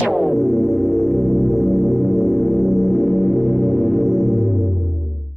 you